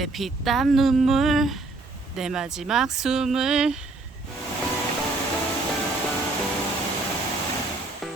내 피땀 눈물 내 마지막 숨을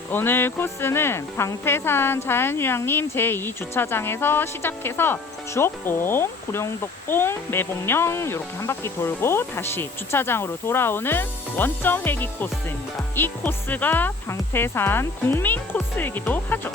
오늘 코스는 방태산 자연휴양림 제2주차장에서 시작해서 주옥봉, 구룡덕봉, 매봉령 이렇게 한 바퀴 돌고 다시 주차장으로 돌아오는 원점 회기 코스입니다. 이 코스가 방태산 국민 코스이기도 하죠.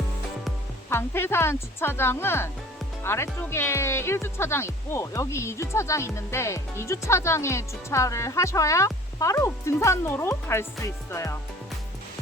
방태산 주차장은 아래쪽에 1주차장 있고 여기 2주차장 있는데 2주차장에 주차를 하셔야 바로 등산로로 갈 수 있어요.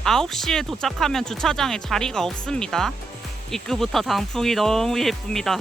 9시에 도착하면 주차장에 자리가 없습니다. 입구부터 단풍이 너무 예쁩니다.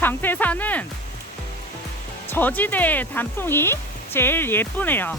방태산은 저지대 단풍이 제일 예쁘네요.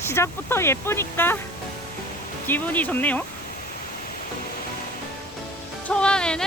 시작부터 예쁘니까 기분이 좋네요. 초반에는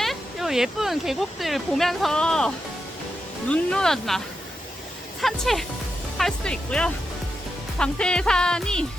이 예쁜 계곡들 보면서 눈누난나 산책할 수도 있고요. 방태산이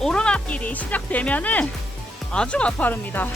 오르막길이 시작되면은 아주 가파릅니다.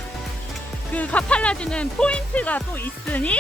그 가팔라지는 포인트가 또 있으니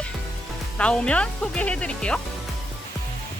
나오면 소개해 드릴게요.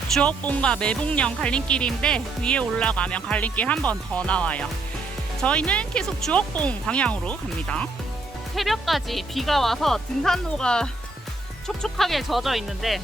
주옥봉과 매봉령 갈림길인데 위에 올라가면 갈림길 한 번 더 나와요. 저희는 계속 주옥봉 방향으로 갑니다. 새벽까지 비가 와서 등산로가 촉촉하게 젖어 있는데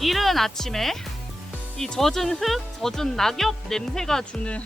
이른 아침에 이 젖은 흙, 젖은 낙엽 냄새가 주는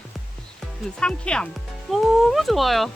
그 상쾌함 너무 좋아요.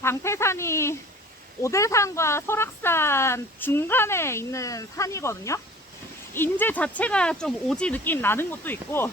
방태산이 오대산과 설악산 중간에 있는 산이거든요. 인제 자체가 좀 오지 느낌 나는 것도 있고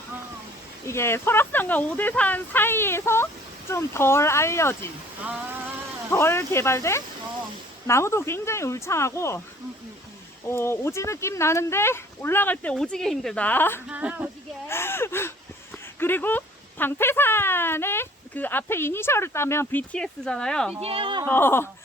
이게 설악산과 오대산 사이에서 좀 덜 알려진, 아, 덜 개발된 어. 나무도 굉장히 울창하고 응, 응, 응. 어, 오지 느낌 나는데 올라갈 때 오지게 힘들다. 아, 어디게? 그리고 방태산의 그 앞에 이니셜을 따면 BTS잖아요. BTS. 어.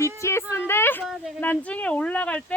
BTS인데 나중에 올라갈 때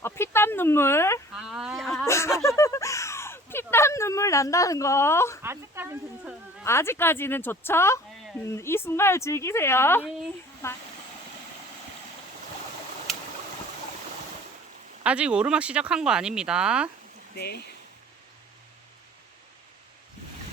아, 피땀 눈물, 아, 피땀 눈물 난다는 거 아직까진 괜찮은데. 아직까지는 좋죠? 네. 음, 이 순간을 즐기세요. 네. 아직 오르막 시작한 거 아닙니다. 네.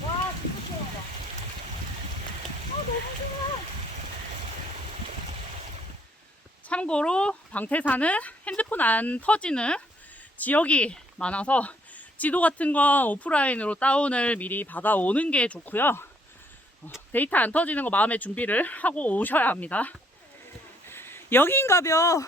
와, 진짜 좋아라. 아, 너무 좋아. 참고로 방태산은 핸드폰 안 터지는 지역이 많아서 지도 같은 건 오프라인으로 다운을 미리 받아오는 게 좋고요. 어, 데이터 안 터지는 거 마음의 준비를 하고 오셔야 합니다. 여기인가벼.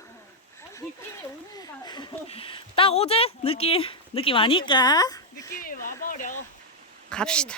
느낌이 오는 가, 딱 어제 느낌 느낌 아니까 느낌이 와버려. 갑시다.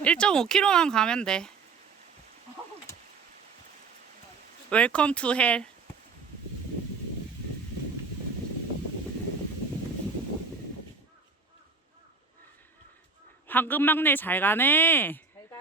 1.5km만 가면 돼. 웰컴 투 헬. 황금 막내 잘 가네. 잘 가.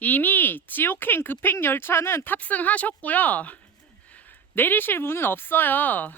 이미 지옥행 급행 열차는 탑승하셨고요. 내리실 분은 없어요.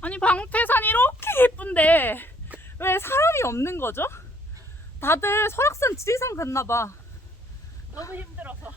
아니 방태산 이렇게 예쁜데 왜 사람이 없는 거죠? 다들 설악산 지리산 갔나 봐. 너무 힘들어서.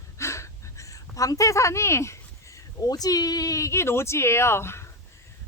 방태산이 오지긴 오지예요.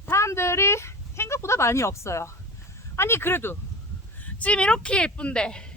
사람들이 생각보다 많이 없어요. 아니 그래도 지금 이렇게 예쁜데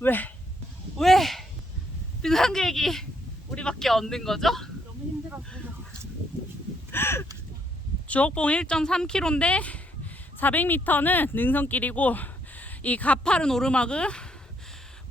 왜? 왜? 등산객이 우리밖에 없는 거죠? 너무 힘들어서. 주옥봉 1.3km인데 400m는 능선길이고 이 가파른 오르막은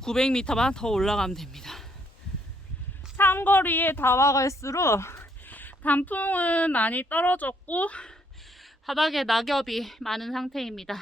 900m만 더 올라가면 됩니다. 상거리에 다와갈수록 단풍은 많이 떨어졌고 바닥에 낙엽이 많은 상태입니다.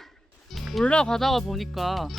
올라가다가 보니까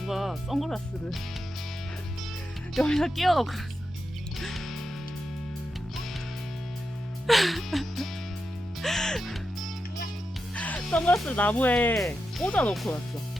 누가 선글라스를 여기다 끼워놓고. 선글라스 나무에 꽂아 놓고 왔어.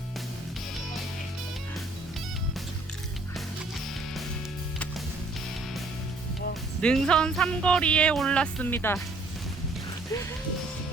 능선 삼거리에 올랐습니다.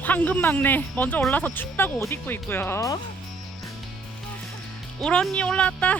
황금 막내 먼저 올라서 춥다고 옷 입고 있고요. 우런니 올라왔다.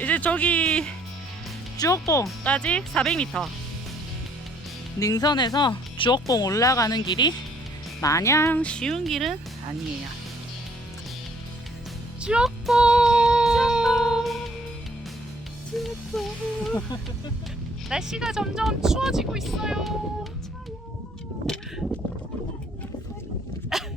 이제 저기 주옥봉까지 400m. 능선에서 주옥봉 올라가는 길이 마냥 쉬운 길은 아니에요. 주옥봉! 날씨가 점점 추워지고 있어요.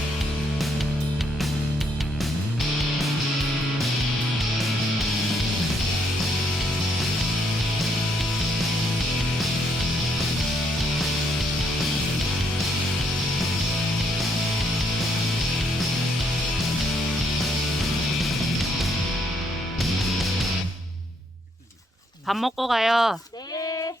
밥 먹고 가요. 네.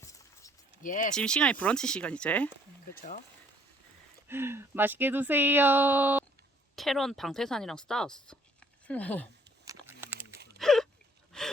예. 지금 시간이 브런치 시간 이제. 그렇죠. 맛있게 드세요. 캐런 방태산이랑 싸웠어.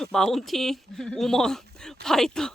마운틴 우먼 파이터.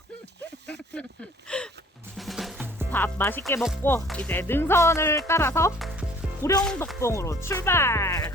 밥 맛있게 먹고 이제 능선을 따라서 구룡덕봉으로 출발.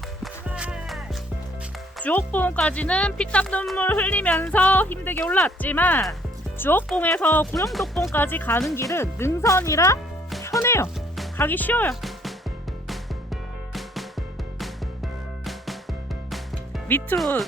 주옥봉까지는 피땀 눈물 흘리면서 힘들게 올라왔지만 주옥봉에서 구룡덕봉까지 가는 길은 능선이라 편해요. 가기 쉬워요. 밑으로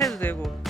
해도 되고.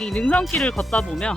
이 능선길을 걷다 보면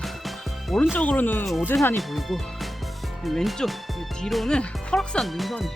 오른쪽으로는 오대산이 보이고 왼쪽 이 뒤로는 설악산 능선이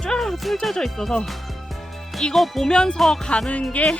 쫙 펼쳐져 있어서 이거 보면서 가는 게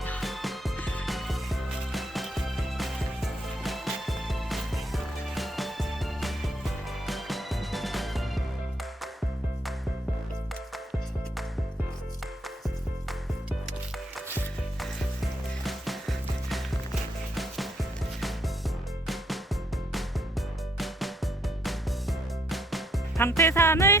방태산의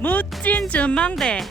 멋진 전망대.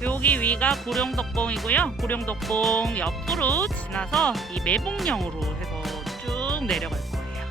여기 위가 구룡덕봉이고요. 구룡덕봉 옆으로 지나서 이 매봉령으로 해서 쭉 내려갈 거예요.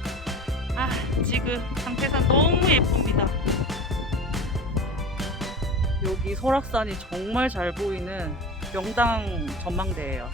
아, 지금 방태산 너무 예쁩니다. 여기 설악산이 정말 잘 보이는 명당 전망대예요.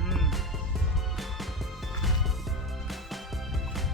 음.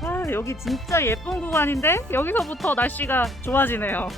아, 여기 진짜 예쁜 구간인데 여기서부터 날씨가 좋아지네요.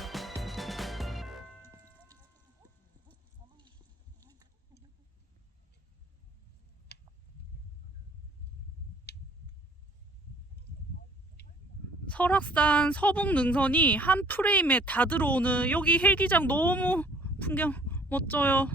설악산 서북 능선이 한 프레임에 다 들어오는 여기 헬기장 너무 풍경 멋져요.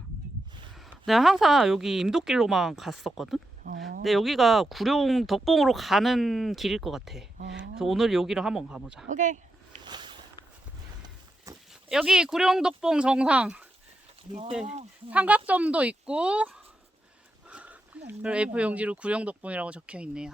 내가 항상 여기 임도길로만 갔었거든. 어. 근데 여기가 구룡 덕봉으로 가는 길일 것 같아. 그래서 오늘 여기를 한번 가보자. 오케이. 여기 구룡 덕봉 정상 밑에 삼각점도 있고 그리고 F 용지로 구룡 덕봉이라고 적혀 있네요.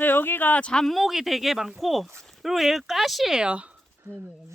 여기가 잡목이 되게 많고 그리고 얘가 가시예요. 네네.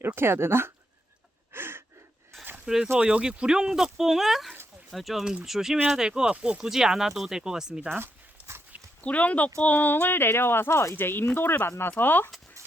이렇게 해야 되나? 그래서 여기 구룡덕봉은 좀 조심해야 될 것 같고 굳이 안 와도 될 것 같습니다. 구룡덕봉을 내려와서 이제 임도를 만나서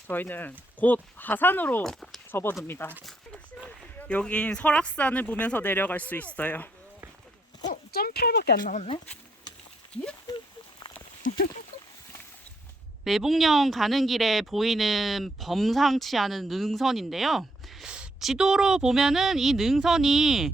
저희는 곧 하산으로 접어듭니다. 여긴 설악산을 보면서 내려갈 수 있어요. 어, 점프밖에 안 남았네. 매봉령 가는 길에 보이는 범상치 않은 능선인데요. 지도로 보면은 이 능선이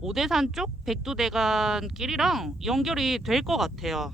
오대산 쪽 백두대간 길이랑 연결이 될 것 같아요.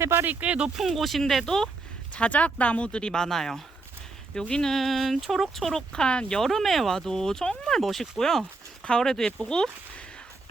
해발이 꽤 높은 곳인데도 자작 나무들이 많아요. 여기는 초록초록한 여름에 와도 정말 멋있고요. 가을에도 예쁘고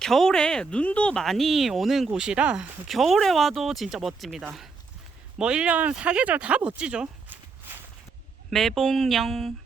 겨울에 눈도 많이 오는 곳이라 겨울에 와도 진짜 멋집니다. 뭐 1년 사계절 다 멋지죠. 매봉령.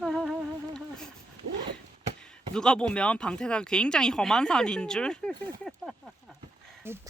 누가 보면 방태산 굉장히 험한 산인 줄.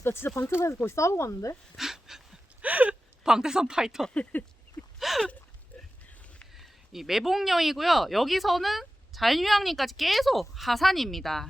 나 진짜 방태산에서 거의 싸우고 왔는데? 방태산 파이터. 이 매봉령이고요. 여기서는 자연휴양림까지 계속 하산입니다.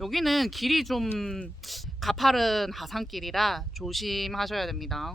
여기는 길이 좀 가파른 하산길이라 조심하셔야 됩니다.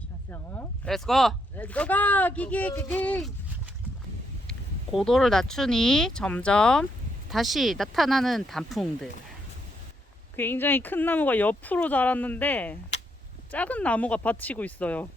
조심하세요. 렛츠고! 렛츠고 가! 기기 기기! 고도를 낮추니 점점 다시 나타나는 단풍들. 굉장히 큰 나무가 옆으로 자랐는데 작은 나무가 받치고 있어요.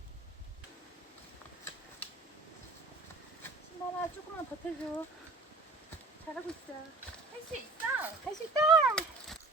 신발아 조금만 버텨줘. 잘하고 있어. 할 수 있어. 할 수 있다.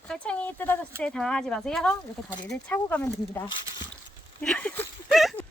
깔창이 뜯어졌을 때 당황하지 마세요. 이렇게 다리를 차고 가면 됩니다.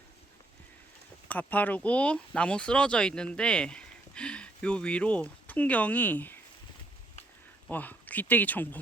가파르고 나무 쓰러져 있는데 요 위로 풍경이 와 귀때기 청봉.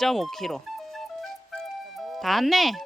(2.5km) 다 왔네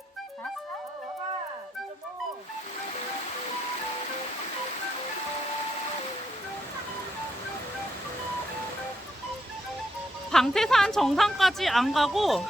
방태산 정상까지 안 가고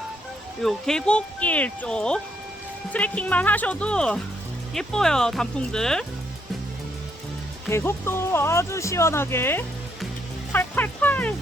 요 계곡길 쪽 트레킹만 하셔도 예뻐요 단풍들. 계곡도 아주 시원하게. 콸콸콸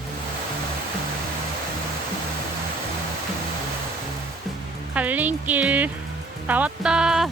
갈림길 나왔다.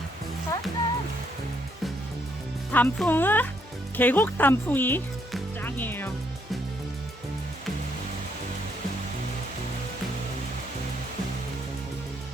단풍은 계곡 단풍이 짱이에요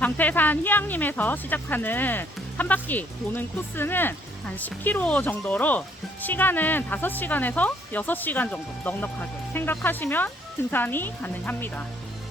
방태산 휴양림에서 시작하는 한 바퀴 도는 코스는 한 10km 정도로 시간은 5시간에서 6시간 정도 넉넉하게 생각하시면 등산이 가능합니다.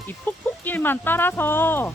이 폭포길만 따라서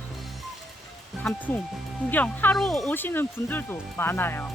단풍 구경 하러 오시는 분들도 많아요.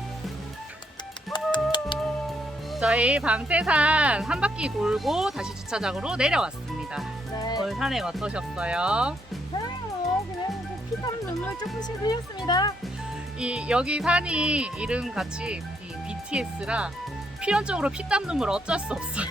저희 방태산 한 바퀴 돌고 다시 주차장으로 내려왔습니다. 네. 오늘 산에 어떠셨어요? 눈물 조금씩 흘렸습니다. 이 여기 산이 이름 같이 이 BTS라 필연적으로 피땀 눈물 어쩔 수 없어요.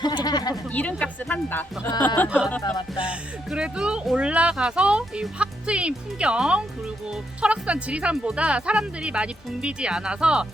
이름값을 한다. 아, 맞다, 맞다. 그래도 올라가서 이 확 트인 풍경 그리고 설악산 지리산보다 사람들이 많이 붐비지 않아서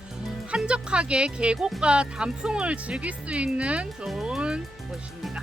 한적하게 계곡과 단풍을 즐길 수 있는 좋은 곳입니다.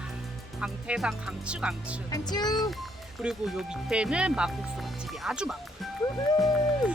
방태산 강추 강추. 한쭈! 그리고 요 밑에는 막국수 맛집이 아주 많아요.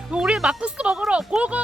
우리 막국수 먹으러 고고!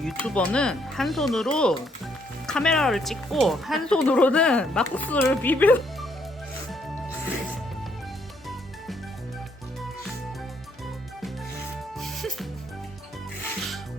유튜버는 한 손으로 카메라를 찍고 한 손으로는 막국수를 비벼.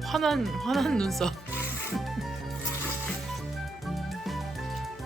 화난 화난 눈썹.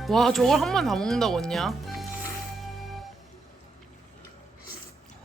와 저걸 한번다 먹는다고 했냐?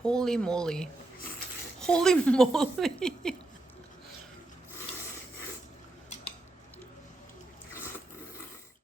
홀리 몰리. 홀리 몰리.